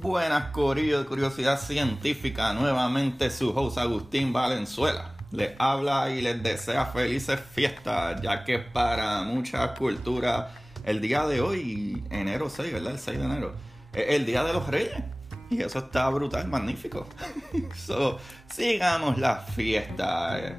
Buenas, Corillo de Curiosidad Científica. Nuevamente su host Agustín Valenzuela. Les habla y les desea felices fiestas, ya que para muchas culturas el día de hoy, enero 6, ¿verdad? El 6 de enero, es el Día de los Reyes. Y eso está brutal, magnífico. so, sigamos la fiesta.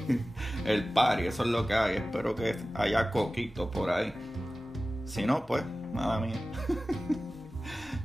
el party, eso es lo que hay. Espero que haya coquito por ahí. Si no, pues, nada mía.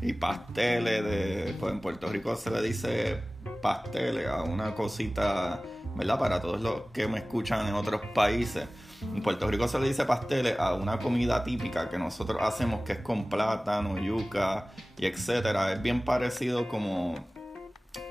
y pasteles de pues en Puerto Rico se le dice pasteles a una cosita verdad para todos los que me escuchan en otros países. En Puerto Rico se le dice pasteles a una comida típica que nosotros hacemos que es con plátano yuca y etcétera. Es bien parecido como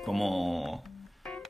como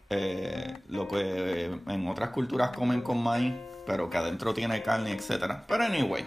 eh, lo que en otras culturas comen con maíz pero que adentro tiene carne etcétera. Pero anyway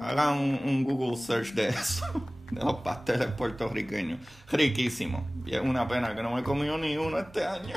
hagan un Google search de eso de los pasteles puertorriqueños. Riquísimo. Y es una pena que no me he comido ni uno este año.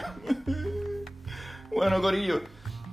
bueno, Corillo,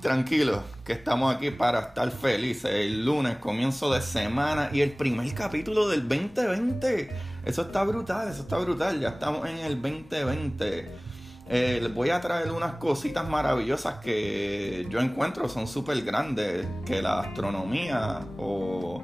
tranquilo, que estamos aquí para estar felices. El lunes, comienzo de semana y el primer capítulo del 2020. Eso está brutal, eso está brutal. Ya estamos en el 2020. Eh, les voy a traer unas cositas maravillosas que yo encuentro son súper grandes, que la astronomía, o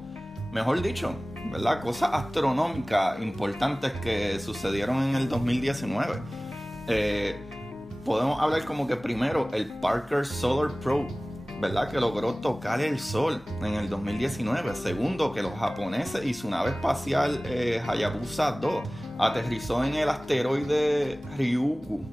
mejor dicho, ¿verdad? Cosas astronómicas importantes que sucedieron en el 2019. Eh, podemos hablar como que primero el Parker Solar Probe, ¿verdad? Que logró tocar el Sol en el 2019. Segundo, que los japoneses y su nave espacial eh, Hayabusa 2 aterrizó en el asteroide Ryugu.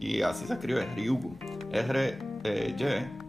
Y así se escribe Ryugu. R-Y-U-G-U.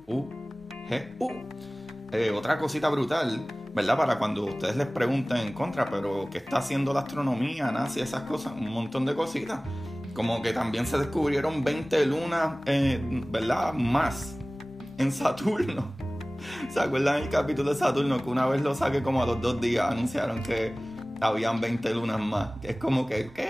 Eh, otra cosita brutal ¿verdad? Para cuando ustedes les pregunten en contra, pero ¿qué está haciendo la astronomía, NASA esas cosas? Un montón de cositas. Como que también se descubrieron 20 lunas, eh, ¿verdad? Más en Saturno. ¿Se acuerdan el capítulo de Saturno que una vez lo saqué como a los dos días anunciaron que habían 20 lunas más? Es como que, ¿qué?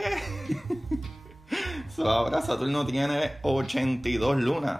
ahora Saturno tiene 82 lunas,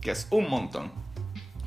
que es un montón.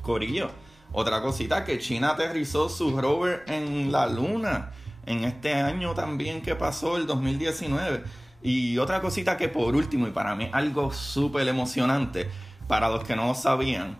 Corillo. Otra cosita que China aterrizó su rover en la luna en este año también que pasó, el 2019. Y otra cosita que por último, y para mí algo súper emocionante, para los que no lo sabían,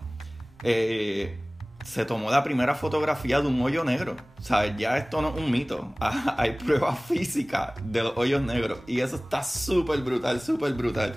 eh, se tomó la primera fotografía de un hoyo negro. O sea, ya esto no es un mito. Hay pruebas físicas de los hoyos negros. Y eso está súper brutal, súper brutal.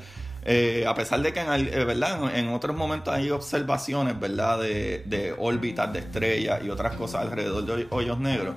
Eh, a pesar de que en, eh, ¿verdad? en otros momentos hay observaciones ¿verdad? De, de órbitas de estrellas y otras cosas alrededor de hoyos negros,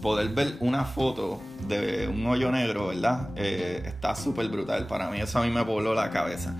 poder ver una foto de un hoyo negro, ¿verdad? Eh, está súper brutal. Para mí eso a mí me voló la cabeza.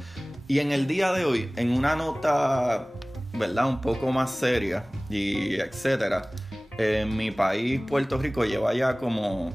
Y en el día de hoy, en una nota, ¿verdad? Un poco más seria y etcétera, en mi país, Puerto Rico, lleva ya como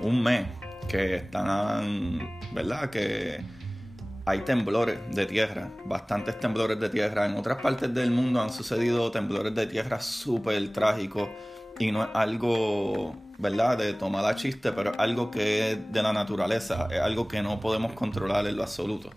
un mes que están, ¿verdad? Que hay temblores de tierra, bastantes temblores de tierra. En otras partes del mundo han sucedido temblores de tierra súper trágicos y no es algo, ¿verdad?, de tomar chiste, pero es algo que es de la naturaleza, es algo que no podemos controlar en lo absoluto.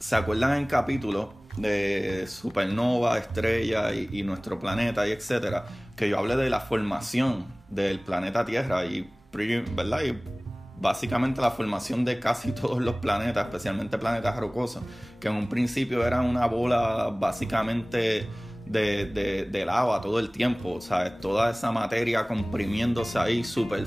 ¿Se acuerdan en capítulo de supernova, estrella y, nuestro planeta y etcétera? Que yo hablé de la formación del planeta Tierra y, ¿verdad? Y básicamente la formación de casi todos los planetas, especialmente planetas rocosos, que en un principio eran una bola básicamente de, de, lava todo el tiempo, o sea, toda esa materia comprimiéndose ahí súper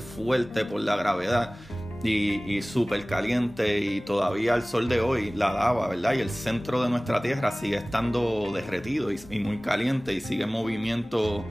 fuerte por la gravedad y, súper caliente y todavía al sol de hoy la lava, ¿verdad? Y el centro de nuestra Tierra sigue estando derretido y, y muy caliente y sigue en movimiento,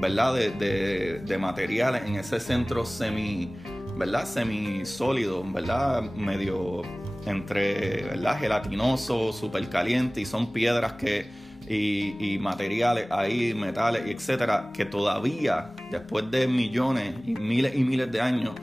¿verdad? De, de, de materiales en ese centro semi ¿verdad? Semisólido, ¿verdad? Medio entre, ¿verdad? Gelatinoso, súper caliente y son piedras que... Y, materiales ahí, metales etcétera, que todavía, después de millones y miles y miles de años,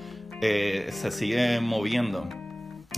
eh, se siguen moviendo.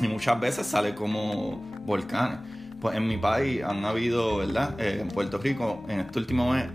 Y muchas veces sale como volcanes. Pues en mi país han habido, ¿verdad? Eh, en Puerto Rico, en este último mes,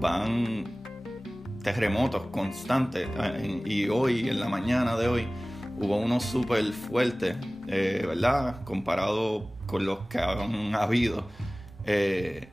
van terremotos constantes. Eh, y hoy, en la mañana de hoy, hubo uno súper fuertes, eh, ¿verdad? Comparado con los que han habido. Eh,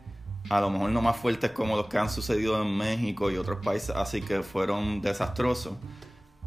a lo mejor no más fuertes como los que han sucedido en México y otros países, así que fueron desastrosos.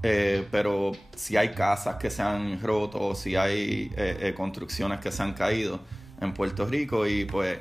Pero si hay casas que se han roto, si hay construcciones que se han caído en Puerto Rico y pues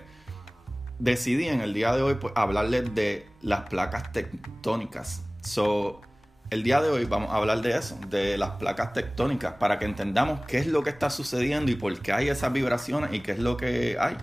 decidí en el día de hoy pues, hablarles de las placas tectónicas. So, el día de hoy vamos a hablar de eso, de las placas tectónicas, para que entendamos qué es lo que está sucediendo y por qué hay esas vibraciones y qué es lo que hay.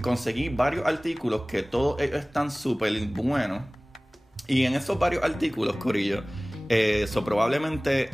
Conseguí varios artículos que todos ellos están súper buenos. Y en esos varios artículos, Corillo, eh, probablemente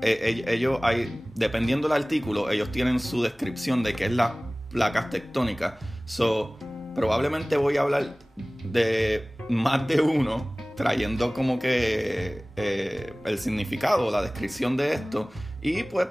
eh, ellos hay, dependiendo del artículo, ellos tienen su descripción de qué es la placas tectónicas. So, probablemente voy a hablar de más de uno, trayendo como que eh, el significado, la descripción de esto. Y pues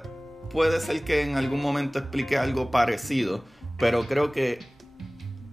puede ser que en algún momento explique algo parecido, pero creo que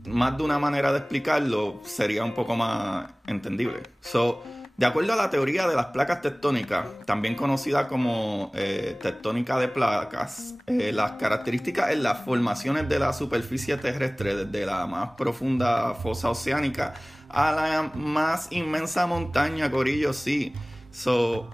más de una manera de explicarlo sería un poco más entendible. So, de acuerdo a la teoría de las placas tectónicas, también conocida como eh, tectónica de placas, eh, las características en las formaciones de la superficie terrestre, desde la más profunda fosa oceánica a la más inmensa montaña, Corillo, sí. So,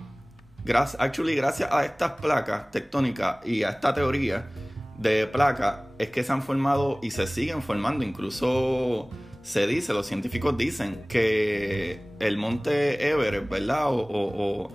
gracias, actually, gracias a estas placas tectónicas y a esta teoría de placas, es que se han formado y se siguen formando incluso se dice, los científicos dicen que el monte Everest, ¿verdad? O,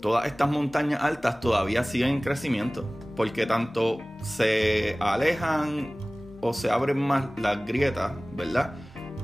todas estas montañas altas todavía siguen en crecimiento, porque tanto se alejan o se abren más las grietas, ¿verdad?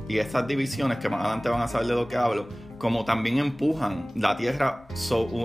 Y estas divisiones, que más adelante van a saber de lo que hablo, como también empujan la Tierra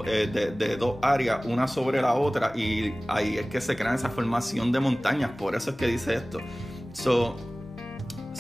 eh, de, dos áreas, una sobre la otra, y ahí es que se crea esa formación de montañas, por eso es que dice esto.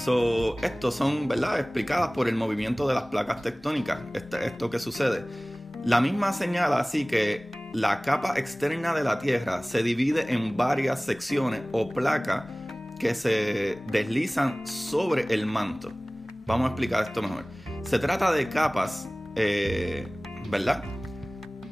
So, estos son, ¿verdad?, explicadas por el movimiento de las placas tectónicas, este, esto que sucede. La misma señala así que la capa externa de la Tierra se divide en varias secciones o placas que se deslizan sobre el manto. Vamos a explicar esto mejor. Se trata de capas, eh, ¿verdad?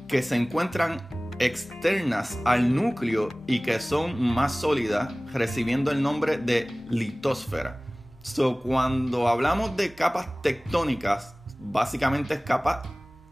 Que se encuentran externas al núcleo y que son más sólidas, recibiendo el nombre de litosfera. So, cuando hablamos de capas tectónicas, básicamente es capa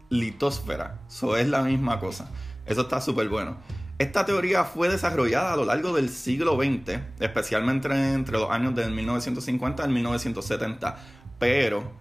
litosfera. Eso es la misma cosa. Eso está súper bueno. Esta teoría fue desarrollada a lo largo del siglo XX, especialmente entre los años del 1950 y 1970, pero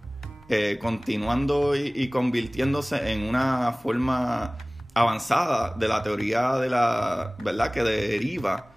eh, continuando y, y, convirtiéndose en una forma avanzada de la teoría de la verdad que deriva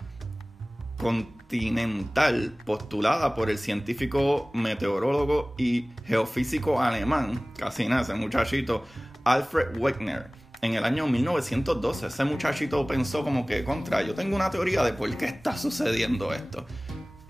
con continental postulada por el científico meteorólogo y geofísico alemán, casi nada, ese muchachito, Alfred Wegener. En el año 1912, ese muchachito pensó como que, contra, yo tengo una teoría de por qué está sucediendo esto.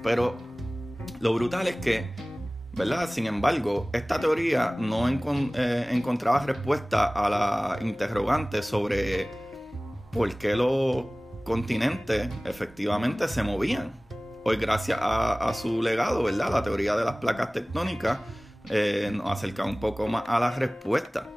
Pero lo brutal es que, ¿verdad? Sin embargo, esta teoría no eh, encontraba respuesta a la interrogante sobre por qué los continentes efectivamente se movían. Hoy, gracias a, su legado, ¿verdad? La teoría de las placas tectónicas eh, nos acerca un poco más a la respuesta.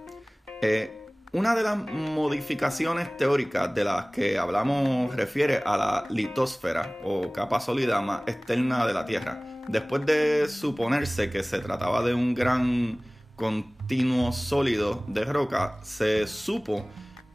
Eh, una de las modificaciones teóricas de las que hablamos refiere a la litosfera o capa sólida más externa de la Tierra. Después de suponerse que se trataba de un gran continuo sólido de roca, se supo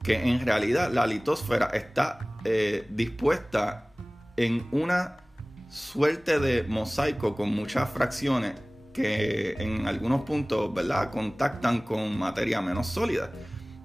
que en realidad la litosfera está eh, dispuesta en una suerte de mosaico con muchas fracciones que en algunos puntos, ¿verdad?, contactan con materia menos sólida,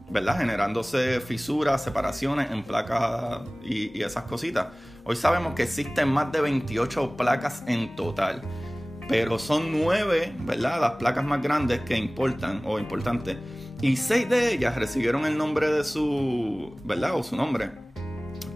¿verdad?, generándose fisuras, separaciones en placas y, esas cositas. Hoy sabemos que existen más de 28 placas en total, pero son nueve, ¿verdad?, las placas más grandes que importan o importantes, y seis de ellas recibieron el nombre de su, ¿verdad?, o su nombre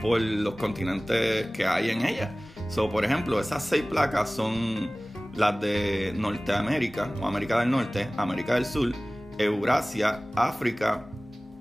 por los continentes que hay en ellas. So, por ejemplo, esas seis placas son las de Norteamérica o América del Norte, América del Sur, Eurasia, África,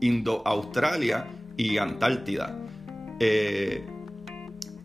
Indo-Australia y Antártida. Eh,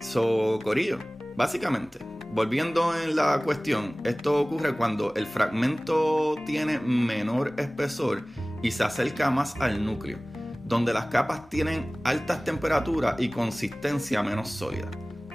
so, Corillo, básicamente, volviendo en la cuestión, esto ocurre cuando el fragmento tiene menor espesor y se acerca más al núcleo, donde las capas tienen altas temperaturas y consistencia menos sólida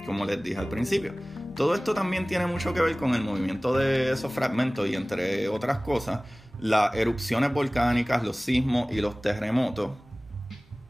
como les dije al principio. Todo esto también tiene mucho que ver con el movimiento de esos fragmentos y entre otras cosas, las erupciones volcánicas, los sismos y los terremotos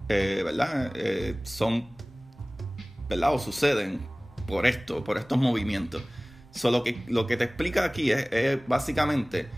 eh, ¿verdad? son, ¿verdad? O suceden por esto, por estos movimientos. Solo que lo que te explica aquí es, básicamente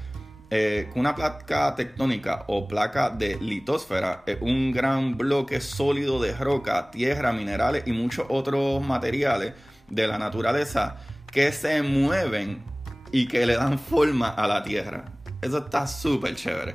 que una placa tectónica o placa de litosfera es un gran bloque sólido de roca, tierra, minerales y muchos otros materiales de la naturaleza que se mueven y que le dan forma a la tierra. Eso está súper chévere.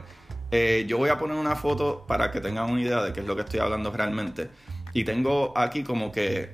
Eh, yo voy a poner una foto para que tengan una idea de qué es lo que estoy hablando realmente. Y tengo aquí como que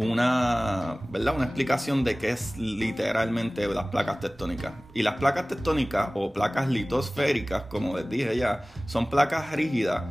una, ¿verdad? una explicación de qué es literalmente las placas tectónicas. Y las placas tectónicas o placas litosféricas, como les dije ya, son placas rígidas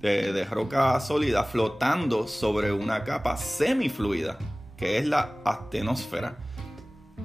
de, roca sólida flotando sobre una capa semifluida, que es la astenosfera.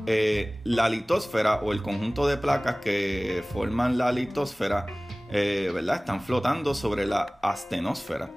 Eh, la litosfera o el conjunto de placas que forman la litosfera, eh, ¿verdad? Están flotando sobre la astenosfera.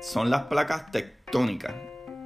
Son las placas tectónicas.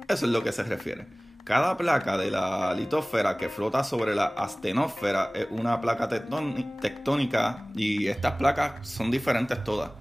Eso es lo que se refiere. Cada placa de la litosfera que flota sobre la astenosfera es una placa tectónica y estas placas son diferentes todas.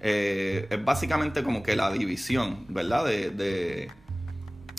Eh, es básicamente como que la división, ¿verdad? de,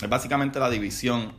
es básicamente la división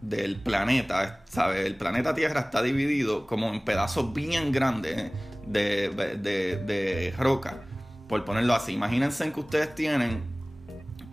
del planeta, ¿sabes? El planeta Tierra está dividido como en pedazos bien grandes de, de, roca, por ponerlo así. Imagínense que ustedes tienen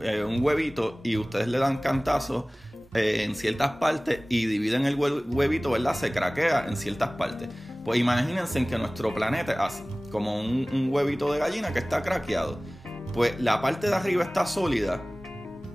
eh, un huevito y ustedes le dan cantazos eh, en ciertas partes y dividen el huevito, ¿verdad? Se craquea en ciertas partes. Pues imagínense que nuestro planeta es así, como un, un huevito de gallina que está craqueado. Pues la parte de arriba está sólida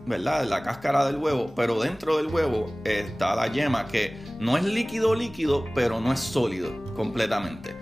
¿verdad? La cáscara del huevo, pero dentro del huevo está la yema que no es líquido líquido, pero no es sólido completamente.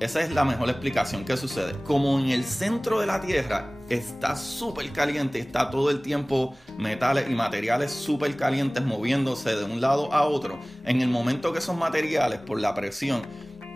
Esa es la mejor explicación que sucede. Como en el centro de la Tierra está súper caliente, está todo el tiempo metales y materiales súper calientes moviéndose de un lado a otro, en el momento que esos materiales por la presión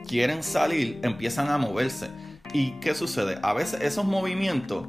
quieren salir, empiezan a moverse. ¿Y qué sucede? A veces esos movimientos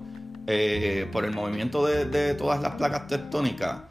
eh, por el movimiento de, todas las placas tectónicas,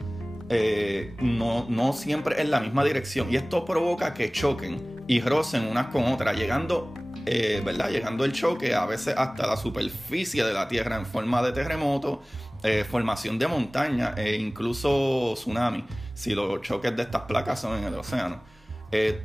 eh, no, no, siempre en la misma dirección. Y esto provoca que choquen y rocen unas con otras, llegando, eh, ¿verdad? Llegando el choque a veces hasta la superficie de la Tierra en forma de terremoto, formación de montaña e incluso tsunami, si los choques de estas placas son en el océano.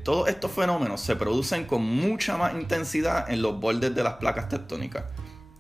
todos estos fenómenos se producen con mucha más intensidad en los bordes de las placas tectónicas.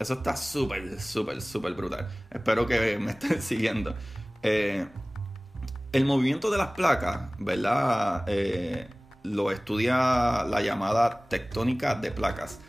Eso está súper, súper, súper brutal. Espero que me estén siguiendo. Eh, el movimiento de las placas, ¿verdad? Eh, lo estudia la llamada tectónica de placas.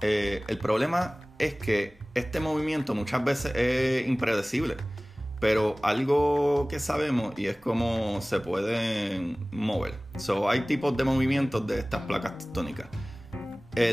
Eh, el problema es que este movimiento muchas veces es impredecible. Pero algo que sabemos y es cómo se pueden mover. So, hay tipos de movimientos de estas placas tectónicas.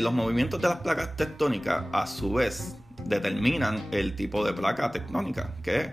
los movimientos de las placas tectónicas, a su vez, determinan el tipo de placa tectónica, que es,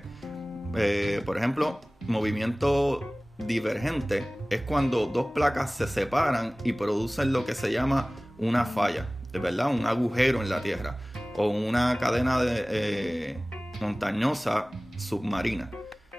eh, por ejemplo, movimiento divergente es cuando dos placas se separan y producen lo que se llama una falla, ¿verdad? Un agujero en la Tierra o una cadena de, eh, montañosa submarina.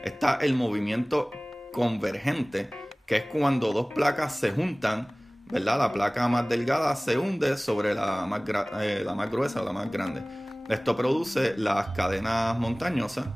Está el movimiento convergente, que es cuando dos placas se juntan, ¿verdad? La placa más delgada se hunde sobre la más, eh, la más gruesa o la más grande. Esto produce las cadenas montañosas,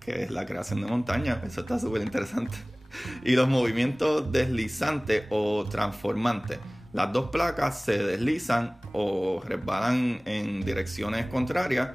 que es la creación de montaña, eso está súper interesante, y los movimientos deslizantes o transformantes. Las dos placas se deslizan o resbalan en direcciones contrarias,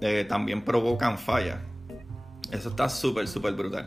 eh, también provocan fallas. Eso está súper, súper brutal.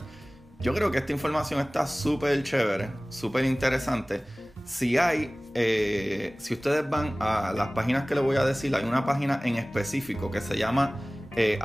Yo creo que esta información está súper chévere, súper interesante si hay, eh, si ustedes van a las páginas que les voy a decir, hay una página en específico que se llama eh,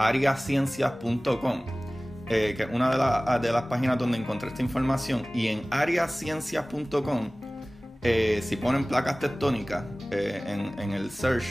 eh, que es una de, las páginas donde encontré esta información. Y en ariaciencias.com, si ponen placas tectónicas en, el search,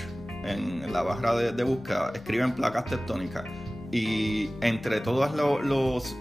en la barra de, búsqueda, escriben placas tectónicas. Y entre todos los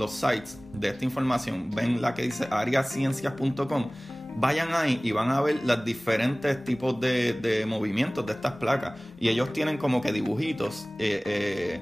los sites de esta información, ven la que dice ariaciencias.com, vayan ahí y van a ver los diferentes tipos de, movimientos de estas placas. Y ellos tienen como que dibujitos eh, eh,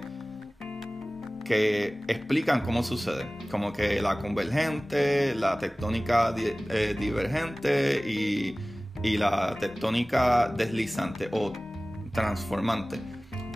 que explican cómo sucede. Como que la convergente, la tectónica eh, divergente y, y la tectónica deslizante o transformante.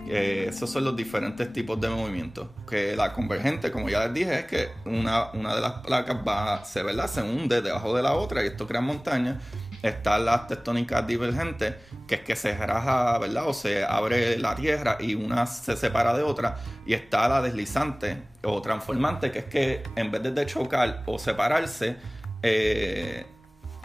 Eh, esos son los diferentes tipos de movimientos. Que la convergente, como ya les dije, es que una, una de las placas va, se, ¿verdad? se hunde debajo de la otra y esto crea montañas. Están las tectónicas divergentes, que es que se raja, ¿verdad? O se abre la tierra y una se separa de otra. Y está la deslizante o transformante, que es que en vez de chocar o separarse, eh,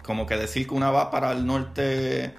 como que decir que una va para el norte,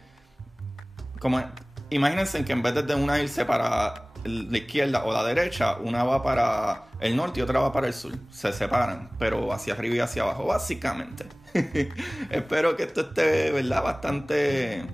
como imagínense que en vez de una irse para la izquierda o la derecha, una va para el norte y otra va para el sur. Se separan, pero hacia arriba y hacia abajo, básicamente. Espero que esto esté, ¿verdad? Bastante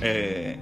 eh,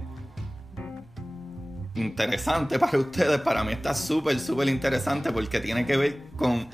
interesante para ustedes. Para mí está súper, súper interesante porque tiene que ver con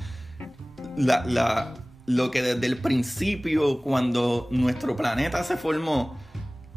la, lo que desde el principio, cuando nuestro planeta se formó,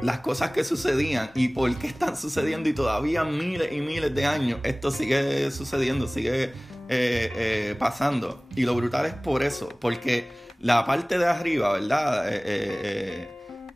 las cosas que sucedían y por qué están sucediendo y todavía miles y miles de años esto sigue sucediendo, sigue eh, eh, pasando. Y lo brutal es por eso, porque la parte de arriba, ¿verdad? Eh,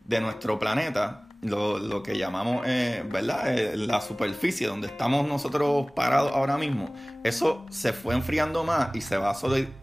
de nuestro planeta, lo, que llamamos, ¿verdad? la superficie donde estamos nosotros parados ahora mismo, eso se fue enfriando más y se va,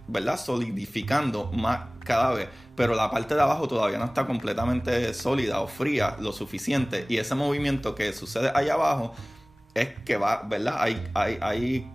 ¿verdad? Solidificando más cada vez pero la parte de abajo todavía no está completamente sólida o fría lo suficiente. Y ese movimiento que sucede allá abajo es que va, ¿verdad? Hay, hay, hay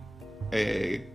eh,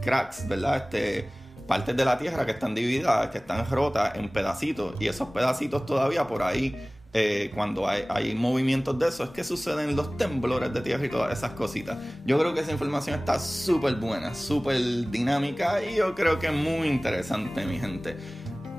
cracks, ¿verdad? Este, partes de la Tierra que están divididas, que están rotas en pedacitos. Y esos pedacitos todavía por ahí, eh, cuando hay, movimientos de eso, es que suceden los temblores de tierra y todas esas cositas. Yo creo que esa información está súper buena, súper dinámica y yo creo que es muy interesante, mi gente.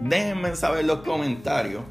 Déjenme saber en los comentarios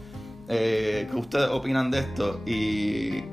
eh, qué ustedes opinan de esto y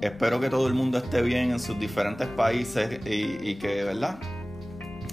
espero que todo el mundo esté bien en sus diferentes países y, que, ¿verdad?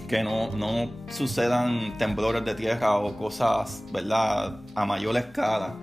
Que no, no, sucedan temblores de tierra o cosas, ¿verdad? A mayor escala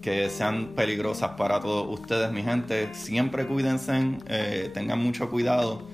que sean peligrosas para todos ustedes, mi gente. Siempre cuídense, eh, tengan mucho cuidado.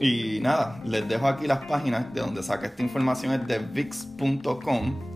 Y nada, les dejo aquí las páginas de donde saqué esta información es de vix.com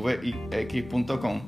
vix.com,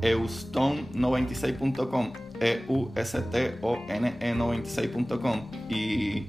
euston96.com, eustone96.com y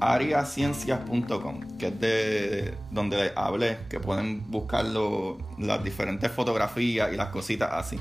ariaciencias.com, que es de donde hablé, que pueden buscar las diferentes fotografías y las cositas así.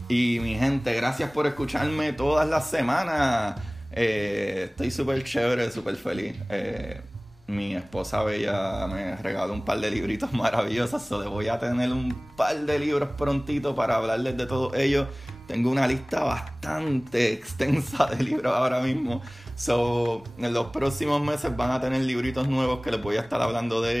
Y mi gente, gracias por escucharme todas las semanas. Eh, estoy súper chévere, súper feliz. Eh, mi esposa Bella me regaló un par de libritos maravillosos. So, voy a tener un par de libros prontito para hablarles de todos ellos. Tengo una lista bastante extensa de libros ahora mismo. So, en los próximos meses van a tener libritos nuevos que les voy a estar hablando de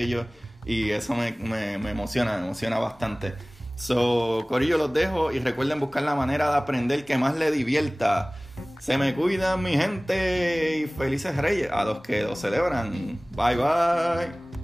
ellos. Y eso me, me, emociona, me emociona bastante. So, Corillo los dejo y recuerden buscar la manera de aprender que más les divierta. Se me cuidan mi gente y felices reyes a los que lo celebran. Bye bye.